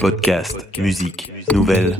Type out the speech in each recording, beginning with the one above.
Podcast, musique, nouvelles.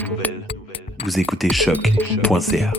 Vous écoutez choc.ca.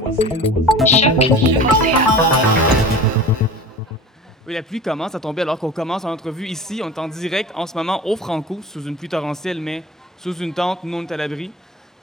Oui, la pluie commence à tomber alors qu'on commence l'entrevue ici. On est en direct en ce moment au Franco, sous une pluie torrentielle, mais sous une tente. Nous, on est à l'abri.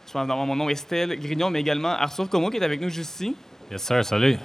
Je pense d'avoir mon nom Estelle Grignon, mais également Arthur Como qui est avec nous juste ici. Yes, sir, salut.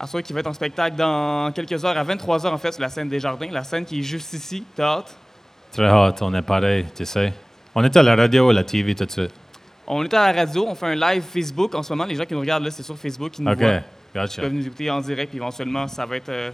Arthur qui va être en spectacle dans quelques heures, à 23 heures en fait, sur la scène des Jardins, la scène qui est juste ici. T'as hâte? Très hâte, on est pareil, tu sais. On est à la radio, à la TV, tout de suite. On est à la radio, on fait un live Facebook en ce moment. Les gens qui nous regardent là, c'est sur Facebook, qui nous OK, voient. Ils gotcha. peuvent nous écouter en direct, puis éventuellement, ça va être euh,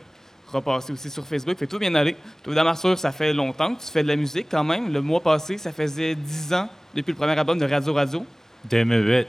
repassé aussi sur Facebook. Fait tout bien aller. Toi, Arthur, ça fait longtemps que tu fais de la musique quand même. Le mois passé, ça faisait 10 ans depuis le premier album de Radio Radio, 2008.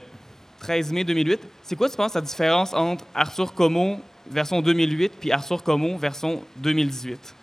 13 mai 2008. C'est quoi, tu penses, la différence entre Arthur Como version 2008 puis Arthur Como version 2018?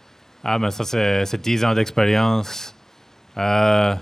Ah, mais ça, c'est c'est 10 ans d'expérience. Euh,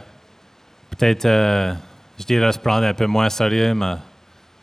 Peut-être, euh, je dirais se prendre un peu moins sérieux, mais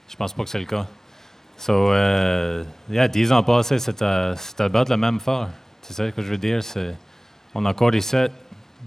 je pense pas que c'est le cas. So, euh, yeah, 10 ans passés, c'était c'était about la même affaire. Tu sais ce que je veux dire? C'est, on a encore ici,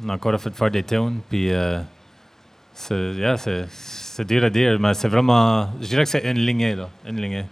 on a encore fait faire des tunes, puis euh, c'est, yeah, c'est, c'est dur à dire, mais c'est vraiment, je dirais que c'est une lignée, là, une lignée.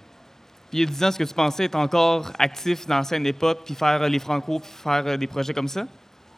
Puis il y a 10 ans, est-ce que tu pensais être encore actif dans la scène hip-hop, puis faire euh, les Franco, puis faire euh, des projets comme ça?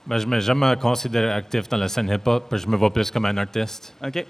Ben, je ne m'ai jamais considéré actif dans la scène hip-hop, je me vois plus comme un artiste. OK.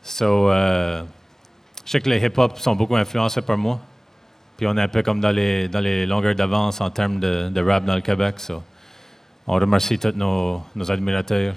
So, euh, je sais que les hip-hop sont beaucoup influencés par moi. Puis on est un peu comme dans les, dans les longueurs d'avance en termes de, de rap dans le Québec. So. On remercie tous nos, nos admirateurs.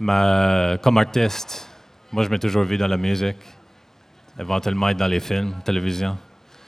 Mais euh, comme artiste, moi, je m'ai toujours vu dans la musique, éventuellement être dans les films, télévision.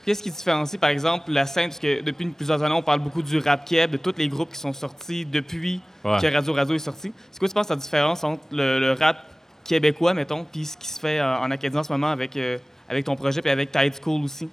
Qu'est-ce qui différencie, par exemple, la scène, parce que depuis plusieurs années, on parle beaucoup du rap keb, de tous les groupes qui sont sortis depuis Ouais. que Radio Radio est sorti. C'est quoi, tu penses, la différence entre le, le rap québécois, mettons, puis ce qui se fait euh, en Acadie en ce moment avec, euh, avec ton projet, puis avec Tide School aussi?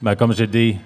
Ben, comme j'ai dit,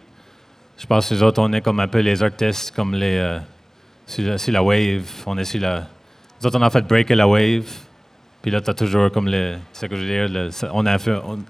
je pense que les autres, on est comme un peu les artistes, comme les. euh, sur, la, wave. On est sur la. Les autres, on a fait breaker la wave. Puis là, tu as toujours comme les. Sais ce que je veux dire? le-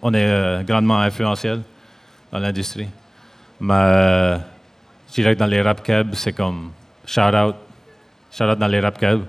on est euh, grandement influentiel dans l'industrie. Mais euh, je dirais que dans les rap cab, c'est comme shout out. Shout out dans les rap cab.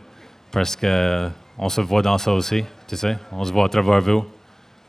Parce que on se voit dans ça aussi. Tu sais? On se voit à travers vous.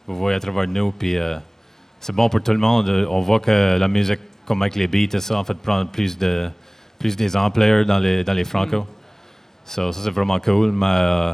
Vous voyez à travers nous. Puis. euh, c'est bon pour tout le monde. On voit que la musique, comme avec les beats et ça, en fait, prend plus de plus des ampliers dans les dans les franco. So, ça c'est vraiment cool. Mais euh,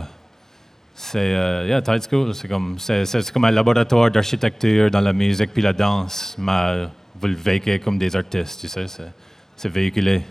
c'est euh, yeah, Tide School, c'est comme c'est, comme un laboratoire d'architecture dans la musique puis la danse. Mais vous le véhiculez comme des artistes, tu sais, c'est, c'est véhiculé.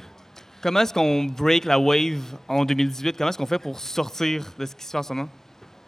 Comment est-ce qu'on break la wave en 2018? Comment est-ce qu'on fait pour sortir de ce qui se fait en ce moment?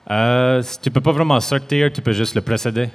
Euh, si tu peux pas vraiment sortir, tu peux juste le précéder.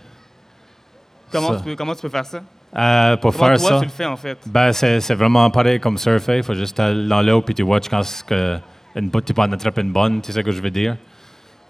Comment, tu peux, comment tu peux faire ça? Euh, pour Comment faire toi, ça. tu le fais, en fait? Ben, c'est, c'est vraiment pareil comme surfer. Il faut juste aller dans l'eau puis tu watches quand que une, tu peux en attraper une bonne, tu sais ce que je veux dire?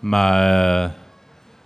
Mais euh,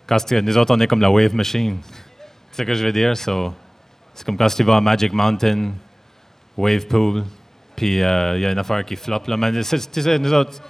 quand c'est- nous autres, on est comme la wave machine. Tu sais ce que je veux dire? So, c'est comme quand tu vas à Magic Mountain, wave pool, puis euh, il y a une affaire qui floppe. Là. Mais c'est- tu sais, nous autres,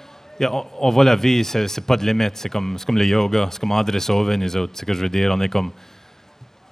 a- on, on voit la vie, c'est, c'est pas de limite. C'est comme, c'est comme le yoga, c'est comme André Sauvé, nous autres. C'est ce que je veux dire? On est comme.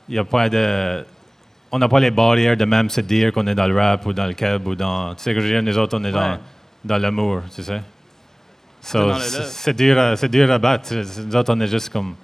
Il n'y a pas de on n'a pas les barrières de même se dire qu'on est dans le rap ou dans le keb ou dans. Tu sais que je veux dire, nous autres, on est Ouais. dans, dans l'amour, tu sais. So, C'est dur, à- c'est dur à battre. Nous autres, on est juste comme.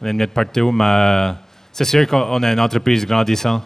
On est de partout, mais c'est sûr qu'on a une entreprise grandissante.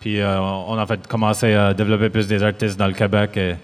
Puis euh, on a fait commencé à développer plus des artistes dans le Québec et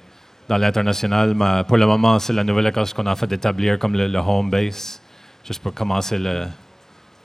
dans l'international. Mais pour le moment, c'est la nouvelle école qu'on a fait d'établir comme le, le home base, juste pour commencer le,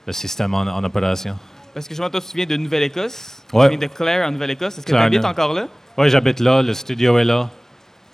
le système en, en opération. Parce que je vois, toi, tu viens de Nouvelle-Écosse? Ouais. Tu viens de Clare, en Nouvelle-Écosse? Est-ce que tu habites encore là? Oui, j'habite là, le studio est là,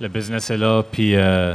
le business est là, puis euh,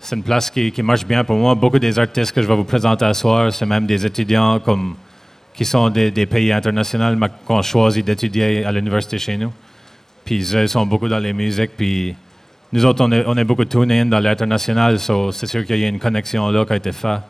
c'est une place qui, marche bien pour moi. Beaucoup des artistes que je vais vous présenter à soir, c'est même des étudiants qui sont des, pays internationaux, mais qui ont choisi d'étudier à l'université chez nous. Puis ils sont beaucoup dans les musiques, puis nous autres, on est, beaucoup tourné in dans l'international, so c'est sûr qu'il y a une connexion là qui a été faite.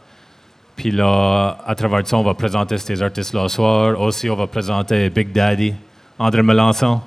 Puis là, à travers ça, on va présenter ces artistes-là ce soir. Aussi, on va présenter Big Daddy, André Melançon,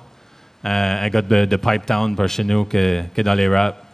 euh, un gars de, de Pipe Town par chez nous qui, qui est dans les rap.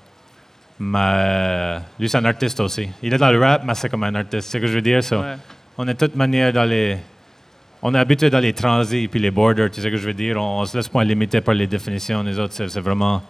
Mais lui, c'est un artiste aussi. Il est dans le rap, mais c'est comme un artiste. C'est ce que je veux dire. so, Ouais. On est de toute manière dans les. On est habitué dans les transits puis les borders, tu sais ce que je veux dire? On, on se laisse pas limiter par les définitions. Les autres, c'est vraiment.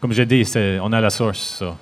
Comme j'ai dit, on a la source. so.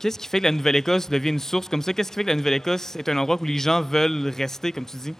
Qu'est-ce qui fait que la Nouvelle-Écosse devient une source comme ça? Qu'est-ce qui fait que la Nouvelle-Écosse est un endroit où les gens veulent rester, comme tu dis?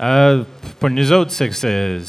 Euh, pour nous autres, c'est que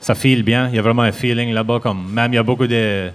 ça file bien. Il y a vraiment un feeling là-bas. Comme, même il y a beaucoup de.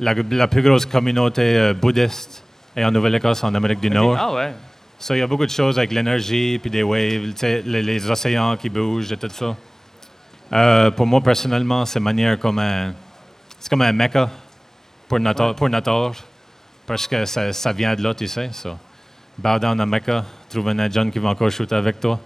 La, la plus grosse communauté euh, bouddhiste est en Nouvelle-Écosse, en Amérique du Ok. Nord. Ah ouais. Ça, il y a beaucoup de choses avec l'énergie, puis des waves, les, les océans qui bougent et tout ça. Euh, pour moi, personnellement, c'est manière comme un... C'est comme un mecca pour Natal, Ouais. pour Natal, parce que ça, ça vient de là, tu sais. So. Bow down à Mecca, trouve un jeune qui va encore shooter avec toi.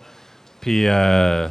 Puis, euh,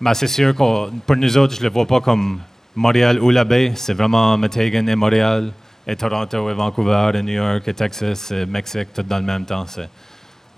mais c'est sûr que pour nous autres, je ne le vois pas comme Montréal ou la baie. C'est vraiment Metegan et Montréal, et Toronto et Vancouver, et New York et Texas et Mexique, tout dans le même temps.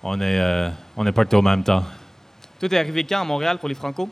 On est, euh, on est partout au même temps. Toi, t'es arrivé quand à Montréal pour les Franco?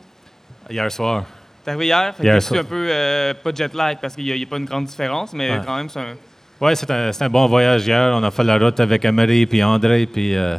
Hier soir. T'es arrivé hier? Fait Hier soir. un peu, euh, pas jet lag parce qu'il n'y a, pas une grande différence, mais Ouais. quand même, c'est un. Ouais, c'est un, un bon voyage hier. On a fait la route avec Emery puis André, puis euh,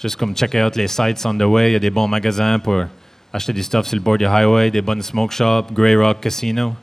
juste comme checker out les sites on the way. Il y a des bons magasins pour acheter du stuff sur le bord du highway, des bonnes smoke shops, Grey Rock Casino.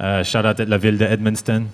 Euh, shout out à la ville de Edmundston.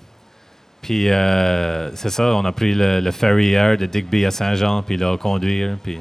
Puis euh, c'est ça, on a pris le, le ferry hier de Digby à Saint-Jean, puis là, conduire. Puis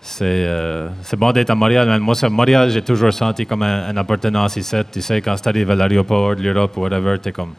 c'est euh, c'est bon d'être à Montréal. man. Moi, c'est- Montréal, j'ai toujours senti comme un, une appartenance ici. Tu sais, quand tu arrives à l'aéroport de l'Europe ou whatever, t'es comme.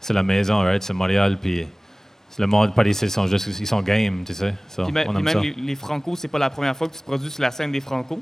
C'est la maison, right? C'est Montréal, puis le monde par ici, ils sont juste, ils sont game, tu sais. Ça, Puis, même- on puis aime même ça. les, les Franco, c'est pas la première fois que tu te produis sur la scène des Franco.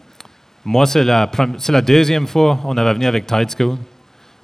Moi, c'est la, prom- c'est la deuxième fois on avait venu avec Tide School,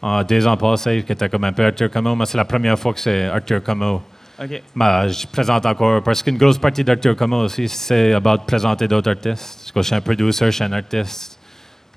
en deux ans passés, qui était comme un peu Arthur Como, mais c'est la première fois que c'est Arthur Como. OK. Mais je présente encore, parce qu'une grosse partie d'Arthur Como aussi, c'est about présenter d'autres artistes. Je suis un producer, je suis un artiste.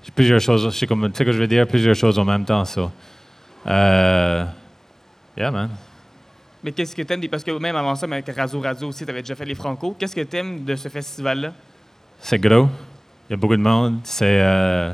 J'ai plusieurs choses, je suis comme, tu sais que je veux dire, plusieurs choses en même temps, ça. Euh, yeah, man. Mais qu'est-ce que t'aimes. Parce que même avant ça, avec Razo Radio aussi, t'avais déjà fait les Franco. Qu'est-ce que t'aimes de ce festival-là? C'est gros. Il y a beaucoup de monde. C'est euh,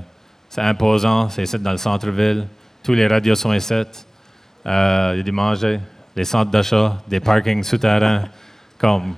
c'est imposant. C'est ici dans le centre-ville. Tous les radios sont ici. Euh, il y a des manger, des centres d'achat, des parkings souterrains. Comme,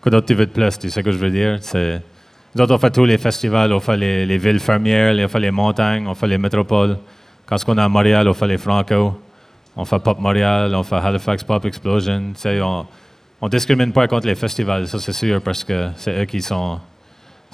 quoi d'autre tu veux de plus? Tu sais ce que je veux dire? Nous autres, on fait tous les festivals. On fait les, les villes fermières, on fait les montagnes, on fait les métropoles. Quand on est à Montréal, on fait les Franco. On fait Pop Montréal, on fait Halifax Pop Explosion. Tu sais, on ne discrimine pas contre les festivals, ça c'est sûr, parce que c'est eux qui sont,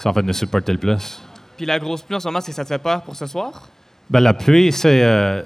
sont en fait nous supporter le plus. Puis la grosse pluie en ce moment, c'est que ça te fait peur pour ce soir? Ben, la pluie, c'est. euh,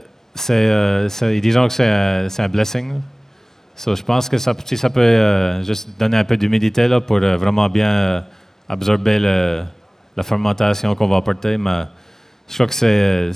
euh, disons que c'est un, blessing. So, je pense que ça, si ça peut euh, juste donner un peu d'humidité pour euh, vraiment bien euh, absorber le- la fermentation qu'on va apporter. Mais je crois que c'est.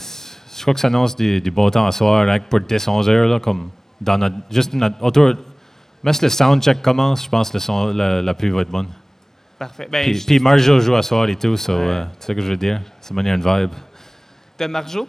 Je crois que ça annonce du, du beau temps à soir, rien que pour 10-11 heures, là, comme dans notre. Juste notre, autour. Même si le soundcheck commence, je pense que le son- la, la pluie va être bonne. Parfait. Ben, Puis, je- puis Marjo joue à soir et tout, so, Ouais. euh, tu sais ce que je veux dire? C'est manière une vibe. t'aimes Marjo?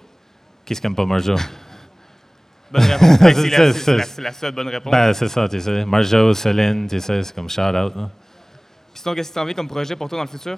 Qui ce qui aime pas Marjo? Bonne réponse. Ben, c'est, la, C'est- c'est la- c'est- c'est la seule bonne réponse. Ben, c'est ça, tu sais. Marjo, Céline, tu sais, c'est comme shout-out. là. Puis sinon, qu'est-ce que t'as envie comme projet pour toi dans le futur?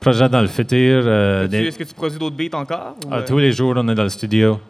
Projet dans le futur. euh, Tu- des- Est-ce que tu produis d'autres beats encore? ou, à euh, tous les jours, on est dans le studio.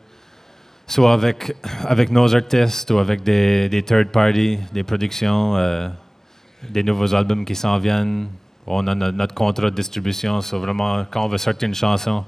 Soit avec, avec nos artistes ou avec des, des third parties, des productions, euh, des nouveaux albums qui s'en viennent. On a no- notre contrat de distribution. So vraiment, quand on veut sortir une chanson,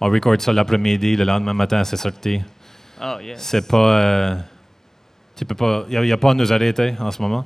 on record ça l'après-midi, le lendemain matin, c'est sorti. Ah, yes. C'est pas. euh, tu peux pas. Il n'y a, pas à nous arrêter en ce moment.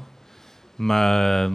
Mais. euh,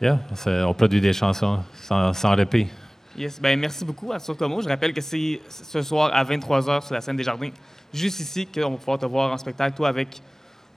yeah, on produit des chansons sans, sans répit. Yes. Ben, merci beaucoup, Arthur Como. Je rappelle que c'est ce soir à 23h sur la scène des Jardins, juste ici, qu'on va pouvoir te voir en spectacle, toi, avec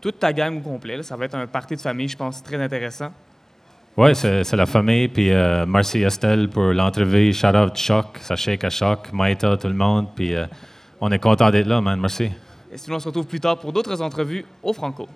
toute ta gang au complet. là. Ça va être un party de famille, je pense, très intéressant. Oui, c'est la famille. Puis euh, merci Estelle pour l'entrevue. Shout out Choc, ça shake à Choc, Maïta, tout le monde. Puis euh, on est content d'être là, man. Merci. Et sinon, on se retrouve plus tard pour d'autres entrevues au Franco.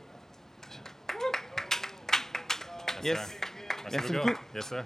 Yes. Merci beaucoup. Yes, sir.